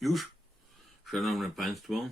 Już, szanowne państwo,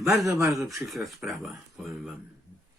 bardzo, bardzo przykra sprawa, powiem wam.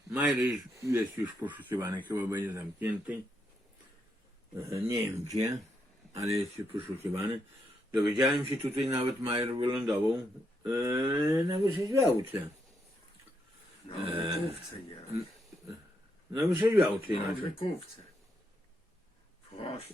Majryś jest już poszukiwany, chyba będzie zamknięty. E, Nie wiem gdzie, ale jest już poszukiwany. Dowiedziałem się tutaj nawet Majer wylądował e, na wyszeźwiałce. No, w wykówce nie. Na wyszeźwiałce No, w inaczej. wykówce. W chłoszczy.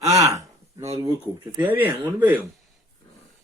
A, no od Łykówce, to ja wiem, on był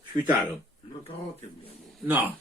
w szpitalu. No to o tym nie mówię. No.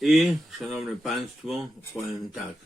I, szanowne państwo, powiem tak.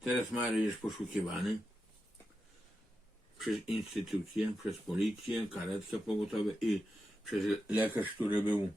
Teraz Mary jest poszukiwany przez instytucje, przez policję, karetkę pogotową i przez lekarz, który był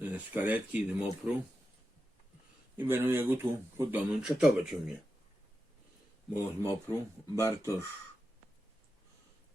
e, z karetki, z MOPR-u i będą jego tu pod domem czatować u mnie. Bo z MOPR-u Bartosz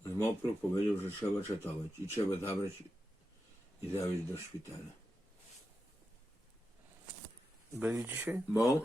z MOPR-u powiedział, że trzeba czatować i trzeba zabrać i zawieźć do szpitala. Byli dzisiaj? Bo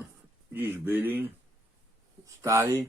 dziś byli, stali,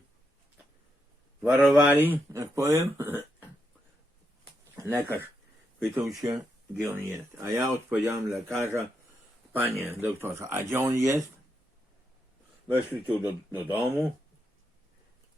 warowali, jak powiem. Lekarz pytał się, gdzie on jest. A ja odpowiedziałem lekarza, panie doktorze, a gdzie on jest? Weszli tu do, do domu,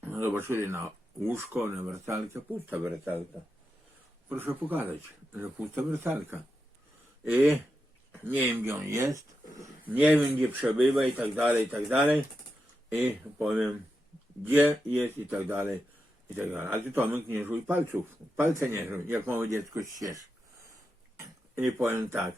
zobaczyli na łóżko, na wersalkę, pusta wersalka. Proszę pokazać, że pusta wersalka. I nie wiem, gdzie on jest, nie wiem, gdzie przebywa i tak dalej, i tak dalej. I powiem, gdzie jest i tak dalej, i tak dalej. A ty Tomek nie żuj palców, palce nie żuj, jak małe dziecko ścież. I powiem tak,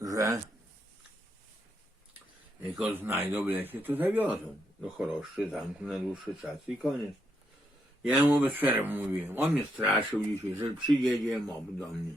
że jak go znajdą w lesie, to zawiozą do choroszczy, zamku na dłuższy czas i koniec. Ja mu przerwy mówiłem, on mnie straszył dzisiaj, że przyjedzie mop do mnie,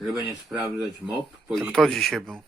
żeby nie sprawdzać mop. To kto dzisiaj był?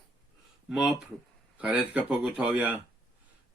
MOP, karetka pogotowia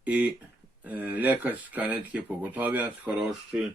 i e, lekarz z karetki pogotowia z choroszczy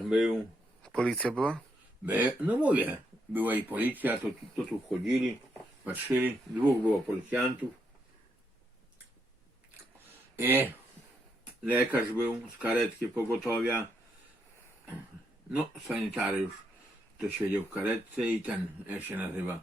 był, Policja była? by, no mówię, była i policja, to, to tu wchodzili, patrzyli, dwóch było policjantów i lekarz był z karetki pogotowia, no sanitariusz to siedział w karetce i ten, jak się nazywa,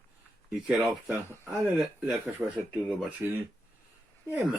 i kierowca, ale le, lekarz weszedł tu, zobaczyli. Nie ma.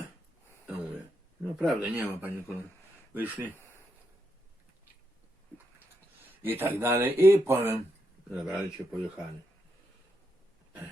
Ja mówię, naprawdę nie ma, panie kolego. Wyszli. I tak dalej. I powiem, zabrali się, pojechali.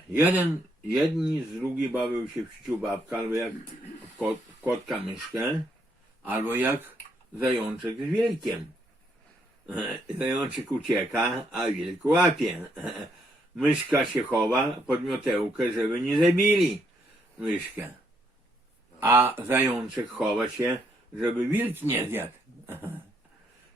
Jeden, jedni z drugi bawił się w ciu babka, albo jak kot, kotka myszkę, albo jak zajączek z wilkiem. Zajączek ucieka, a wilk łapie. Myszka się chowa pod miotełkę, żeby nie zabili myszkę. A zajączek chowa się, żeby wilk nie zjadł.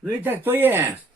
No i tak to jest.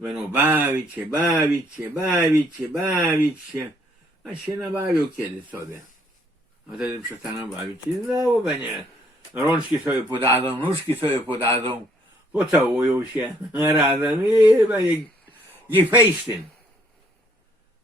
Będą bawić się, bawić się, bawić się, bawić się. A się nabawił kiedy sobie. A wtedy przestaną bawić i znowu będzie. Rączki sobie podadzą, nóżki sobie podadzą, pocałują się razem i będzie gefejszyn.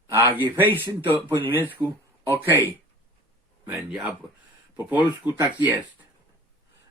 A gefejszyn to po niemiecku ok będzie, a po, po polsku tak jest.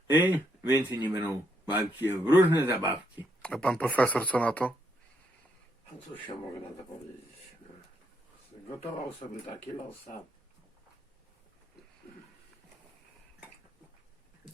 I więcej nie będą bawić się w różne zabawki. A pan profesor co na to? A cóż ja mogę na to powiedzieć? Gotował sobie taki los sam.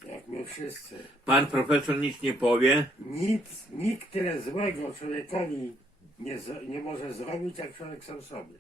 Jak my wszyscy. Pan profesor nic nie powie, Nic, nikt tyle złego człowiekowi nie, z- nie może zrobić, jak człowiek sam sobie.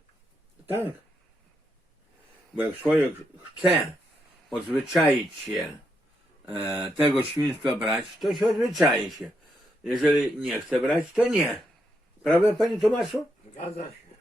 Tak. Bo jak człowiek chce odzwyczaić się e, tego świństwa brać, to się odzwyczai się. Jeżeli nie chce brać, to nie. Prawda, panie Tomaszu? Zgadza się.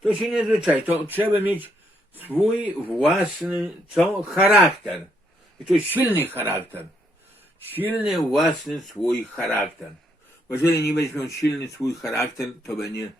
To się nie zwyczai. To trzeba mieć swój własny, co? Charakter. I to silny charakter. Silny, własny swój charakter. Bo jeżeli nie będziesz miał silny swój charakter, to będzie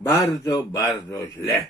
bardzo, bardzo źle.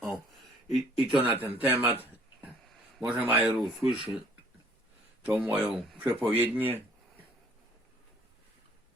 O, i, i to na ten temat. Może Majer usłyszy tą moją przepowiednię.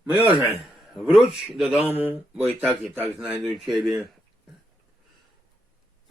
Majorze, wróć do domu, bo i tak, i tak znajdą ciebie.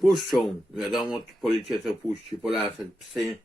Puszczą, wiadomo, policja to puści, po lasach psy.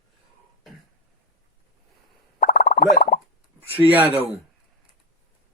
Przyjadą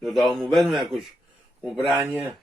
do domu, wezmą jakieś ubranie.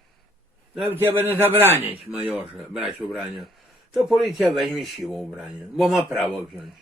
Nawet ja będę zabraniać majorze brać ubrania. To policja weźmie siłą ubranie, bo ma prawo wziąć.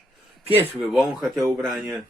Pies wywącha te ubranie.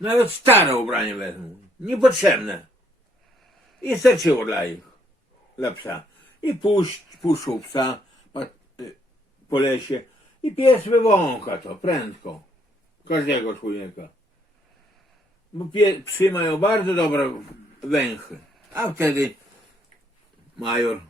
Nawet stare ubranie wezmą. Niepotrzebne. I starczyło dla ich. Dla psa. I puść, puszczą psa po lesie. I pies wywącha to prędko. Każdego człowieka. Bo pie, psy mają bardzo dobre węchy. A wtedy major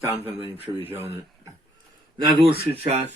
tamten będzie przewieziony na dłuższy czas,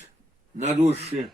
na dłuższy,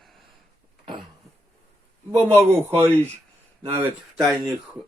bo mogą chodzić nawet w tajnych e,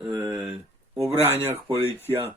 ubraniach policja.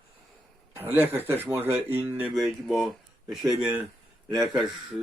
Lekarz też może inny być, bo do siebie lekarz e,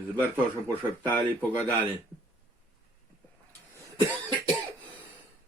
z Bartoszem poszeptali, pogadali.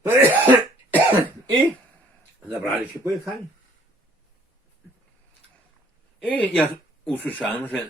I zabrali się, pojechali. I ja usłyszałem, że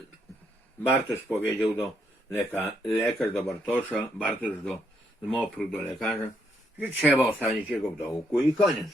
Bartosz powiedział do leka, lekarz do Bartosza, Bartosz do Mopru do lekarza, że trzeba osadzić jego w dołku i koniec.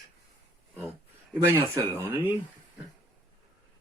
O. I będzie osadzony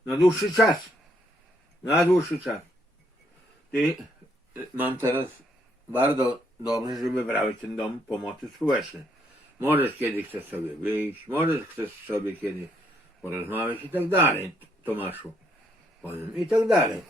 na dłuższy czas. Na dłuższy czas. I y, mam teraz bardzo dobrze, żeby wybrałeś ten dom pomocy społecznej. Możesz kiedy chcesz sobie wyjść, możesz chcesz sobie kiedy porozmawiać i tak dalej, Tomaszu. Powiem, i tak dalej.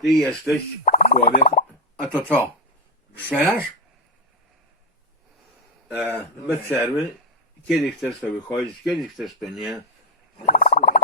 Ty jesteś człowiek, a to co? Strzelasz? E, bez przerwy. Kiedy chcesz to wychodzić, kiedy chcesz to nie. Ale słuchaj,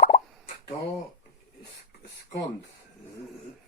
skąd,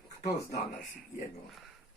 kto znalazł jego?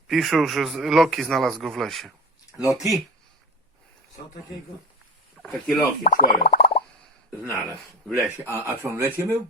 Piszą, że z- Loki znalazł go w lesie. Loki? Co takiego? Taki Loki, człowiek. Znalazł w lesie. A, a co on w lesie był?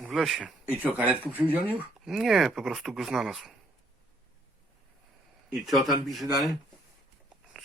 W lesie. I co, karetkę przywieziony już? Nie, po prostu go znalazł. I co tam pisze dalej?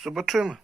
Zobaczymy.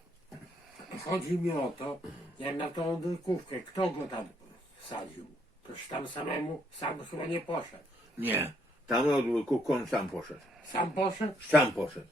Chodzi mi o to, jak na tą drukówkę, kto go tam wsadził? Toż tam samemu, sam chyba nie poszedł. Nie. Tam od on sam poszedł. Sam poszedł? Sam poszedł.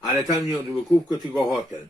Ale tam nie od Łykówkę, tylko hotel.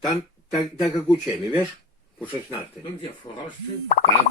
Tam, tak, tak jak u ciebie, wiesz? Po 16. No gdzie, w Choroszczy? Tak?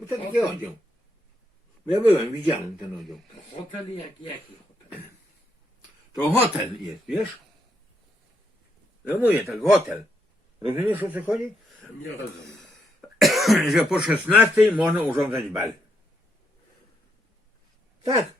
No to taki oddział. Ja byłem, widziałem ten oddział. To hotel jak, jaki hotel? To hotel jest, wiesz? Ja mówię, tak hotel. Rozumiesz o co chodzi? Nie rozumiem. Że po 16 można urządzać bal. Tak.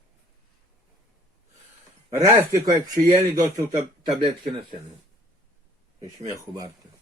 Raz tylko jak przyjęli, dostał tab- tabletkę na scenę. Do śmiechu bardzo.